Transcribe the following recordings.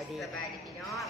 ายดีสบายดีพี่น้อง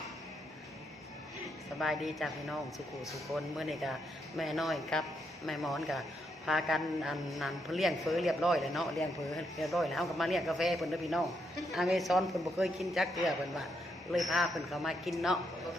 สบายดีจากพี่น้องสุขุสุคนเมื่อนี่ก็แม่น้อยกับแม่หมอนก็พากันอันนั้นเพิ่นเลี้ยงเฟอเรียบร้อยเลยเนาะเลี้ยงเฟอเรียบร้อยแล้วเอาก็มาเลี้ยงกาแฟเพิ่นเด้อพี่น้องอเมซอนเพิ่นบ่เคยกินจักเทื่อเพิ่นว่าเลยพาเพิ่นเข้ามากินเนาะ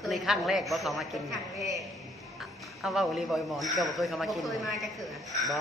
ในครั้งแรกบ่เข้ามากินครั้งแรกเอาเว้าอีหลีบ่อยหมอนเกี่ยวบ่เคยเข้ามากินบ่เคยมาจะเขือบ่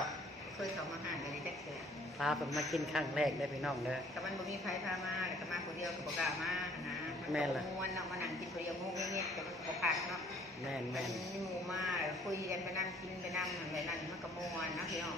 เคยเข้ามาหาอะไรจะเขือพาเพิ่นมากินครั้งแรกเด้อพี่น้องเด้อ แต่มันบ่มีใครพามาแต่ก็มาคนเดียวก็บ่กล้ามานะมันแม่นล่ะม่วนเนาะมานั่งกินคนเดียวงงเงี้ยๆแต่มันก็บ่พักเนาะแม่นมัแม่นนมีหมู่มาแล้วคุยกันไปนั่งกินไปนั่งอะไรนั่นมันก็ม่วนนะพี่น้อง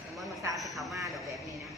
แต่มันมาสร้างที่เขามาดอกแบบนี้นะ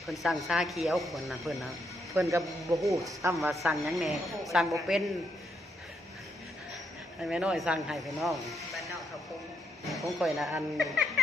เพิ่นสั่งชาเขียวคนน่ะเพิ่นน่ะเพิ่นก็บ่ฮู้ซ้ำว่าสั่งหยังแหน่สั่งบ่เป็นให้แม่น้อยสั่งให้พี่น้องบ้านนอกเขาคง ผมค่อยนะอัน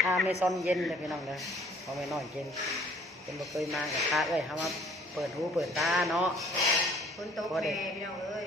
อาเมซอนเย็นเลยพี่น้องเด้อเอาไปนอนเย็นเป็นบ่เคยมากับพาเอ้ยเฮามาเปิดหูเปิดตาเนาะฝนตกบ่ได้แม่พี่น้องเอ้ย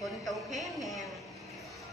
ฝนตกแห้งแห้ง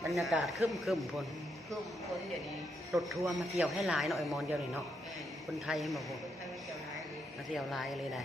บรรยากาศครึ้มครึมๆพุ่นคือฝนเดี๋ยวนี้รถทัวร์มาเที่ยวให้หลายเนาะไอ้มอนเดียวนี่เนาะแม่นคนไทยให้มาพุ่นคนไทยไม่เกี่ยวร้ายเลยมาเที่ยวหลายเลยได้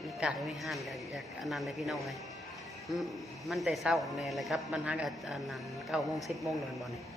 บรรยากาศไม่ห่านกันอยากอันนั้นเลยพี่น้องเลยอืมมันแต่เช้าแน่เลยครับ มันหากับอันนั้น9โมง10โมงเลยบ่นี่โ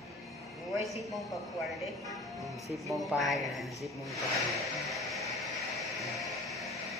อ้ยสิบโมงกว่าๆแล้วเด้อืม10โมงปลายเลย10โมงปลาย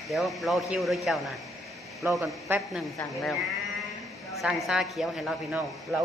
เดี๋ยวรอคิวด้วยเจ้านะรอกันแป๊บหนึงสั่งแล้ว สั่งชาเขียวให้เราพี่น้องเรา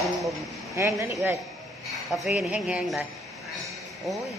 กินบ่มแห้งนั่นนี่เอ้ยกาแฟนี่แห้งๆได้โอ้ย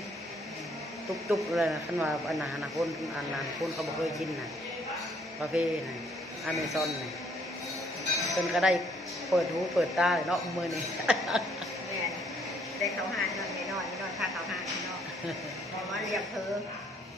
ตุกๆเลยนะคันว่าอันนั้นนะคนอันนั้นคนเขาบ่เคยกินนะกาแฟนะอเมซอนนะเพิ่นก็ได้เปิดหูเปิดตาเลยเนาะมื้อนี้แม่ ได้เขาหานนอนไม่น้อยไม่น้อยพาเขาหานไม่น้อยพอมาเรียกเธอ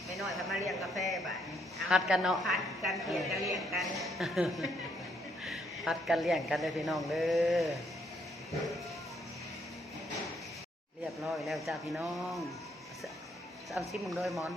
ไม่น้อยพามาเรียกกาแฟบ่ายพัดกันเนาะพัดกันเปลี่ยนกันเรียกกัน พัดกันเลี้ยงกันเลยพี่น้องเด้อเรียบร้อยแล้วจ้าพี่น้องสามสิบมึงโดยหมอน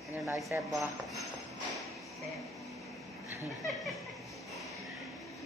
เป็นยังไงแซ่บบ่แซ่บ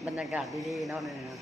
บรรยากาศดีๆเนาะนี่นะ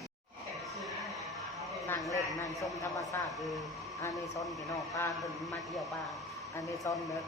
นั่งเล่นนั่งชมธรรมชาติคืออาเมซอนพี่น้องป้าเพิ่นมาเที่ยวป่าอาเมซอนเด้อ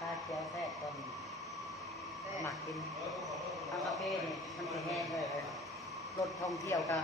ป้าเจียวแซ่บตอนหมักกินทางกาแฟนี่มันสิแห้งเลยรถท่องเที่ยวก็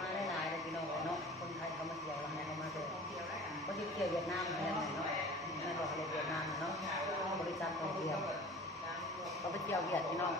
มาหลายๆเลยพี่น้องเนาะคนไทยเขามาเที่ยวแล้วเขามาเที่ยวท่องเที่ยวแล้วอะก็ที่เที่ยวเวียดนามอะไรเนาะนั่นบอกอะไรเวียดนามเนาะบริษัทท่องเที่ยว เขาไปเที่ยวเวียดพี่น้อง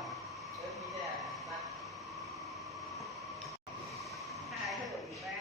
ถ่ายให้ดูอีกแม่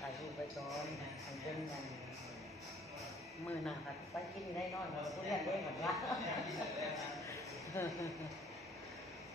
ถ่ายรูปไปก่อนทำเป็นกันมือหนาครับไปกินได้นอนทุเรียนได้เหมือนว่า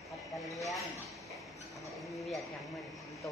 ผัดกันเลี้ยงมีเวียดอย่างมันโต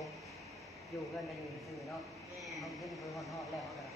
อยู่กันในอยู่ซื่อเนาะแม่เอาขึ้นไปหอดแล้วก็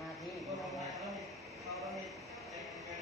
มาที่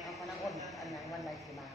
เอาพนักงานอันไหนวันใดสิมา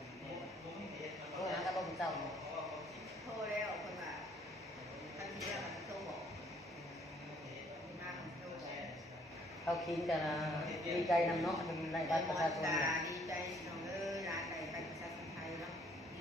โทรหากระลมเจ้าโทรแล้วคนว่าทันทีแล้วโทรบอกนั่งโทรบอกเขาคิงกันดีใจนำเนาะทำรายบัตรประชาชนดีใจน้องเอ้ยร้านไหนไปประชาชนไทยเนาะ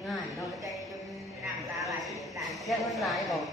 ง่ายเนาะใจจนน้ำตาไหลหลานเรียกว่าหลายบอก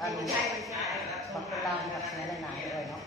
อันคนนี้ไทยไม่ใช่บักกุลามกับได้หลายเลยเนาะ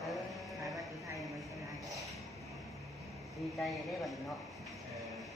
เออ หลายวันที่ไทยไม่ใช่ไร ดีใจได้แบบนี้เนาะ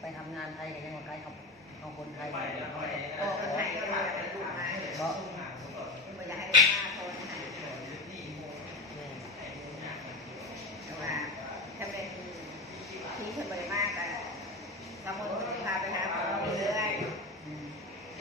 ไปทำงานไทยกันยังว่าใครเขาเอาคนไทยมาเนาะโอ้คนไทยก็ว่าเป็นลูกมาเพราะไม่อยากให้ลูกมาโทนให้แต่ว่าถ้าเป็นที่คนบริมากอะสมมติพาไปหาหมอเรื่อย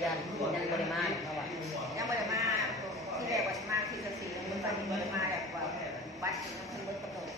ยันยังบริมาเขาว่ายังบริมาที่แรกว่ามาที่จะสี่มันตอนนี้บริมาแบบว่าวัดมันลดกำหนด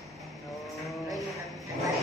โอ้ เลยอยู่ทางวัด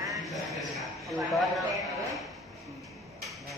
มา อยู่ก้อนเนาะ แพงเลย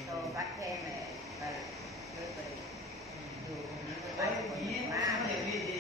โตวัดแพงเลยเลยไปอยู่วัดมา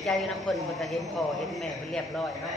ใจน้ำเพิ่นเพิ่นก็เห็นพ่อเห็นแม่เพิ่นเรียบร้อยเนาะ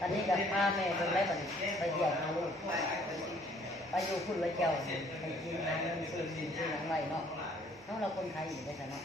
ตอนนี้ก็พาแม่เพิ่นได้บัดนี้ไปเที่ยวหาลูกไปอยู่คุณละเจ้าไปกินหาเงินซื้อกินซื้อหยังไรเนาะเนาะเราคนไทยอยู่ได้ซะเนาะ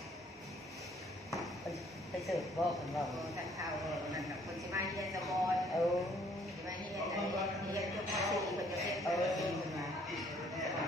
ไปไปเสิร์ฟบ่เพิ่นว่าท่านข่าวนั่นคนที่มาเฮียนสมอนเออที่มาเฮียนเฮียนเฮียนจบม .4 เพิ่นจะเป็นเออผู้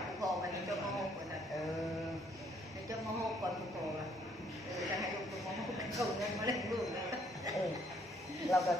ปกครองมันจบม .6 คนน่ะ เออ จบม .6 ก่อนผู้ปกครองเออจะให้ลูกจบม ส่งเงินมาเลี้ยงลูกเลย เออ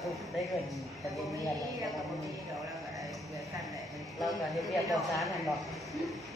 เราก็ถูกได้เงินแต่แต่เดืบ่อนมีเดือนเราบ่ก็มีมีเดี๋ยวเราก็ได้เดือนสั้นแหละเราก็เฮ็ดเรียกก่อสร้างกันบอก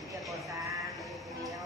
เรียกก่อสร้างเรียกเดียว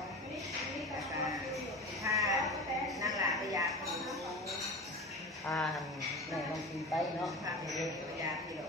แล้วก็ถ้านั่งหลาไปยาคือพาแม่น้องกินไปเนาะพาไปเยนไปยาที่เรา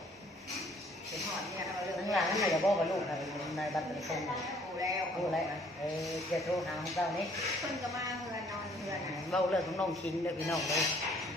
เป็นหอดเนี่ยเราเรื่องทั้งหลังนี่จะบอกกับลูกอะไรในบัตรประชาชนกูแล้วพูดอะไรเออจะโทรหาของเจ้านี่เพิ่นก็มาเฮือนนอนเฮือนน่ะเว้าเรื่องของน้องคิงเด้อพี่น้องเลย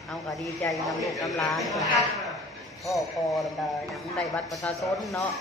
เอาก็ดีใจนำลูกนำหลานพ่อพ่อแล้วก็ยังได้บัตรประชาชนเนาะ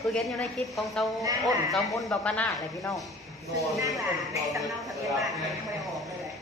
คือเห็นอยู่ในคลิปของเจ้าอ้นเจ้ามนต์เบาปานาอะไรพี่น้องคือนั่งหลาในสำเนาทะเบียนบ้านยังไม่ได้ออกเลย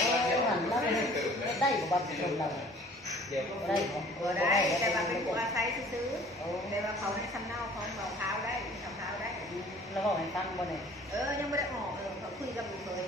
เออหันแล้วไม่ได้กับบัตรประชาชนเราได้ของบ่ได้แต่ว่าเป็นผู้อาศัยซื้อโอ้ๆแต่ว่าเขาในสำเนาของเราเท้าได้สำเท้าได้แล้วบอกให้ฟังบ่เนี่ยเออยังไม่ได้ออกเออเขาคุยกับลูกเคย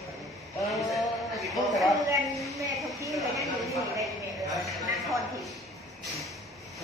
เออเพูดแต่พื่ว่าอนแม่ทุกที่ก็ยังอยู่นี่เป็นแม่เออนั่งคอนทิ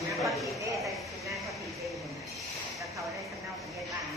นั่งคอนทิเด้แต่คือนั่งคอนทิเด้คนน่ะแต่เขาได้สำเนาทะเบียนบ้านยั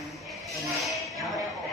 งได้ออก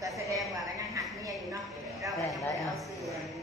ก็แสดงว่าก็ยังหักเมียอยู่เนาะเราก็ยังไม่เอาซื้อ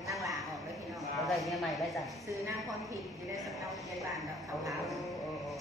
นั่งหลาออกเลยพี่น้องเราได้เมียใหม่ได้จ้ะซื้อนั่งคอนทิอยู่ในสำเนาทะเบียนบ้านแล้วเขาโอ้เท้าโอ้โอ้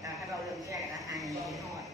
แต่ถ้าเราเริ่มแยกก็หายหอด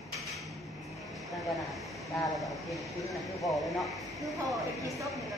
นั่นก็น่ะดาเราแบบกินกินน่ะคือบอกเลยเนาะคือพอที่ซบนี่ก็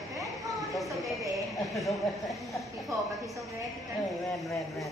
แค่พอที่ซบเด้เออลูกเอ้ยๆที่พอกับที่ซบเด้ที่กันเออแม่นแม่นแม่น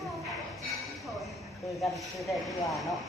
ที่พอคือกันคือแต่ที่ว่าเนาะ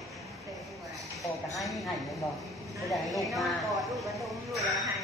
เป็นตัวโตก็ให้ให้มันบอกคือได้ให้ลูกน้อมางกอดลูกกันดมลูกแล้วให้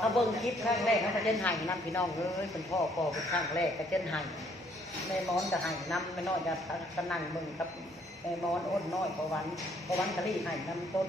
เอาเบิ่งคลิปครั้งแรกเขาก็เช่นให้นํพี่น้องเอ้ยเป็นพ่อพ่อเป็นครั้งแรกก็เช่นให้แม่มอนก็ให้นํแม่น้อยก็ก็นั่งเบิ่งกับแม่มอนอ้นน้อยประวันประวันกะลี่ให้นํต้น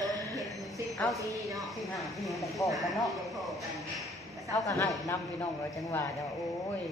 ต้นเห็นสิบปีเนาะที่ห้าที่ห้าพ่อกันเนาะพอกัน เอาก็ให้นำพี่น้องเราจังหว่าจะโอ้ย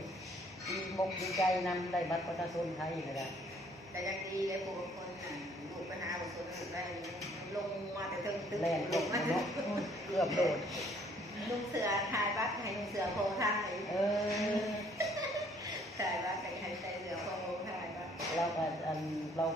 ดีมกดีใจนำได้บัตรประชาชนไทยเลยนะแต่ยังดีเลยพวกคนน่ะลูกไปหาบุตรลูกได้ลงมาแต่ตึงตึงแล่นลลงงมาเนาะเกือบโดดลุงเสือถ่ายบัตรให้ลุงเสือโพทายเออถ่ายบัตรให้ใครใจเสือโพถ่ายบัตรเราก็อันเรา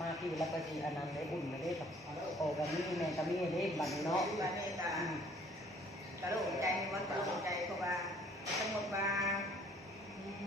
มาพี่เราก็สิอันนั้นได้อุ่นได้ครับโอ้กับมีแม่กับมีได้บัตรเนาะวันนี้ก็กระโดดใจมันกระโดดใจเพราะว่าสมมติว่า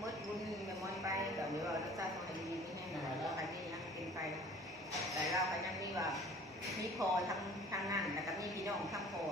มืดบุญแม่มอนไปก็หรือว่าจะสร้างความดีนี่แน่นอนแล้วคันนี้ยังเป็นไป แต่เราก็ยังมีว่ามีพอทั้งทั้งนั้นแล้วก็มีพี่น้องทั้งพอ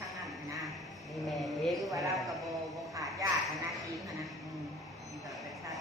ทั้งนั้นนะ มีแม่ ห เด็ก รือว่าเรากับโบโบขาดญาติคณะทีมนะ อืม มันก็เป็นใช่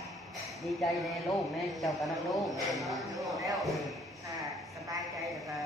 ดี ใจในโลกนะเจ้ากันนักโลกรู้แล้วถ้าสบายใจแล้วก็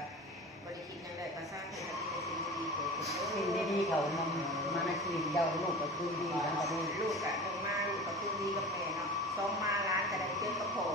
บริคิดยังไงก็สร้างให้สิ่งดีๆเกิดขึ้นสิ่งดีๆเขานำมาในชีวิตเจ้าลูกก็คือดีทั้งประเทศลูกอะลงมาลูกกับคืนดีกับแม่เนาะสองมาร้านจะได้เจอกับพ่อ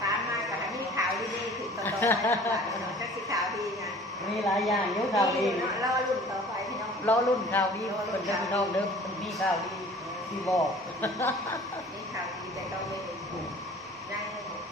สามมาก็ให้มีข่าวดีๆถึงต่อๆไปเนาะจะสิข่าวดีไงมีหลายอย่างอยุ่ข่าวดีเนาะรอรุ่นต่อไปพี่น้องรอรุ่นข่าวดีคนเดิมพี่น้องเดิมคนมีข่าวดี ที่บอกนี่ข่าวดีแต่ต้องไม่ได้ถูกยัง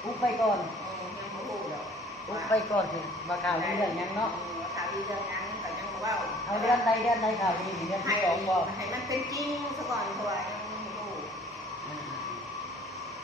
อุบไปก่อนเออยังไม่รู้หรอกอุบไปก่อนสิว่าข่าวดีเรื่องหยังเนาะข่าวดีเรื่องยังแต่ยังบอกว่าเอาเดือนใดเดือนใดข่าวดีเดือนให้ที่สองบอกให้มันเป็นจริงซะก่อนเพราะว่ายังไม่รู้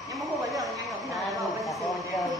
ยังไม่รู้ว่าเรื่องยังหรอกพี่น้องเราไปซื้อนะคือกระดิ่ง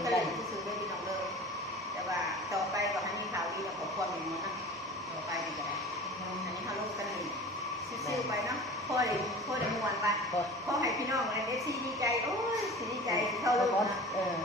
ซื้อาก็ลูกขอนะเออ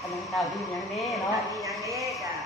อันนั้นข่าวดีอย่างนี้เนาะเนาะดีอย่างเด็กอะ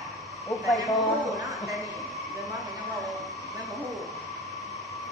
อุบไปก่อนเนาะแต่นี่เดินมองเป็นยังเราไม่โมโห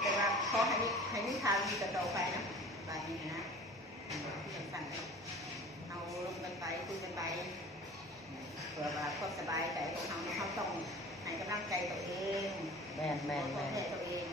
แต่ว่าขอให้มีให้มีข่าวดีกับต่อไปนะบาดนี้นะที่สำคัญเอาลงกันไปคุยกันไปเพื่อว่าความสบายใจของเขาเขาต้องให้กำลังใจตัวเองแม่นแม่นขอแม่งนตัวเอง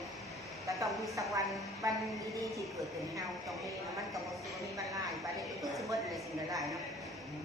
ก็ต้องมีสักวันวันดีๆที่เกิดขึ้นให้เราต้องมีนะมันกับมันมีวันร้ายวันนี้ก็คือสมมติอะไรสิ่งใดๆเนาะ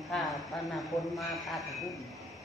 ถ้าปานาคนมาพาถึง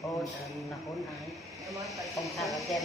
โอ้อันนาคนหายมันก็ต้องทำกับแกม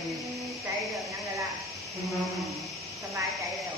ใจเรื่องนั้นเลยล่ะสบายใจแล้ว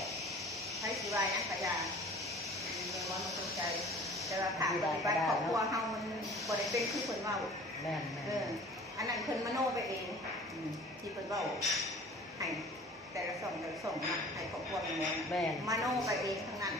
ใช้ชีวายังขยะมันมันต้องใจแต่ว่าถามปฏิบัติครอบครัวเฮามันบ่ได้เป็นคือเพิ่นเว้าแม่นแม่เออนอันนั้นเพิ่นมโนไปเองอืมที่เพิ่นเว้าให้ แต่ละส่องแต่ละส่องนะให้ครอบครัวมันมองแม่นมโนไปเองทั้งนั้น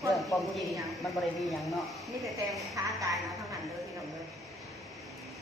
เรื่องความจริงอย่างมันบริมีอย่างเนาะนี่แต่แต่ค้ากายนะทั้งนั้นเลยที่เราเลย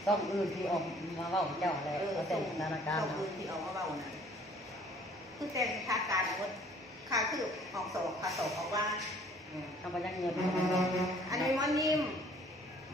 ต้องอื่นที่ออกมาเว่าเจ้าแหละเออเขาแต่งสถานการณ์ส่งเนาะคืนที่เอามาเบานะคือแต่ค้ากายหมดค่าคือออกสอบค่าสอบออกว่า ทำไปยังเงียบอันนี้มอนนิ่ม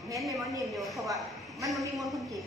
เห็นในมอนนิ่มอยู่เพราะว่า มันมันมีมอนคุณกิน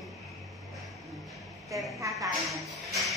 แต่ท่ากายเนี่ย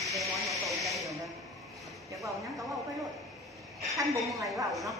เป็นมอนมาโตใจอยู่นะ จะบอกนั่นก็เว่าไปเลยท่านบ่มไงเว่าเนาะ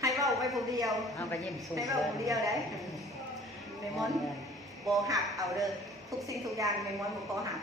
ให้เว่าไปผู้เดียวทำไปยิ้มสูงให้เว่าผู้เดียวได้ในมอนบ่หักเอาเด้อทุกสิ่งทุกอย่างในมอนบ่ขอหัก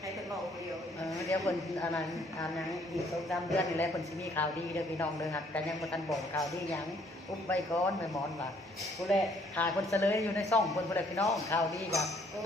ให้เพิ่นเว้าผู้เดียวเออเดี๋ยวคนอันนั้นอันนั้นอีกสองสามเดือนนี่แหละคนสิมีข่าวดีเด้อพี่น้องเด้อครับแต่ยังบ่ทันบอกข่าวดีหยังอุ้มใบก้อนไปหมอนว่าผู้แลหาคนเสลยอยู่ในซ่องคนผู้ใดพี่น้องข่าวดีก็โอ้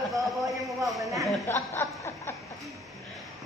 ยบ่บ่ยังบ่บอกกันนะ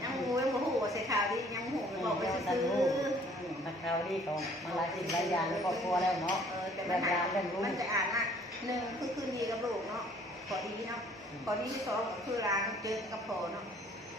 ยังบ่ยังบ่ฮู้ว่าสิข่าวดียังบ่ฮู้บอกไปเดี๋ยวซื่ทันอรู้ๆนักข่าวดีของมาหลายสิ่งหลายอย่างในครอบครัวแล้วเนาะเออแต่เรื่มัอนงหางานเรื่องลูกมันจะอ่านอะหนึ่งคือคืนดีกับลูกเนาะขอดีเนาะขอดีที่สองก็คือร้านเจอกับพอเนาะ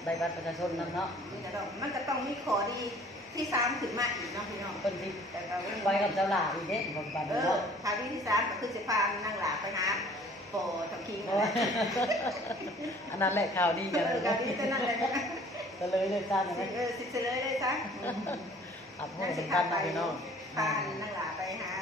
ใบบัตรประชาชนนั่นเนาะมันจะต้องมันก็ต้องมีขอดีที่สามถึงมาอีกเนาะพี่น้องคนที่แต่ก็ไปกับเจ้าหล่าอีกเด้ของบัตรเออเนาะขอดีที่สามก็คือจะพานั่งหลาไปหาพอทำคิงโอ้ยอันนั้นแหละข่าวดีเอกันอเลยการดีก็นั่นเลยนะ ก็เลยเลยจ้าเอนะอสิเฉลยได้ซะอับพูนั่ดนสิสำพาคัญไปนะพี่น้องพานั่งหลาไปหา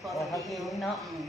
พอขอเขาทำกิคินงเนาะอืม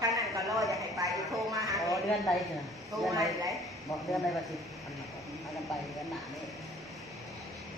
ข้างนั้นก็รออยากให้ไปโทรมาหาอ๋อเดือนใดเนี่ยโทรเดือนมาใดได้บอกเดือนใดว่าสิอันนั้นเอากันไปเดือนหน้านี่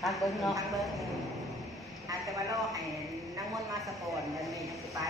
ทางเบิ้งเนาะทางเบอร์อาจจะมารอให้นังมนต์มาสปอนเดือนนี้ให้สิไป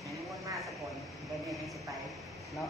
ให้นังมนต์มาสปอนเดือนนี้ให้สิไปเนาะ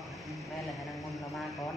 แม่เลยให้นางมนต์เรามาก่อน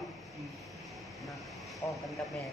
เนาะพ้อกันกับแม่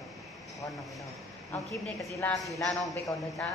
ก่อนเนาะพี่น้องเอาคลิปนี้กับศิลาพี่ลาน้องไปก่อนเลยจ้า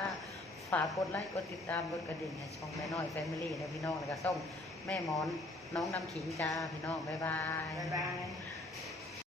ฝากกดไลค์กดติดตามกดกระดิ่งให้ช่องแม่น้อยแฟมิลี่นะพี่น้องแล้วก็ส่งแม่หมอนน้องน้ำขิงจ้าพี่น้องบ๊ายบาย บ๊ายบาย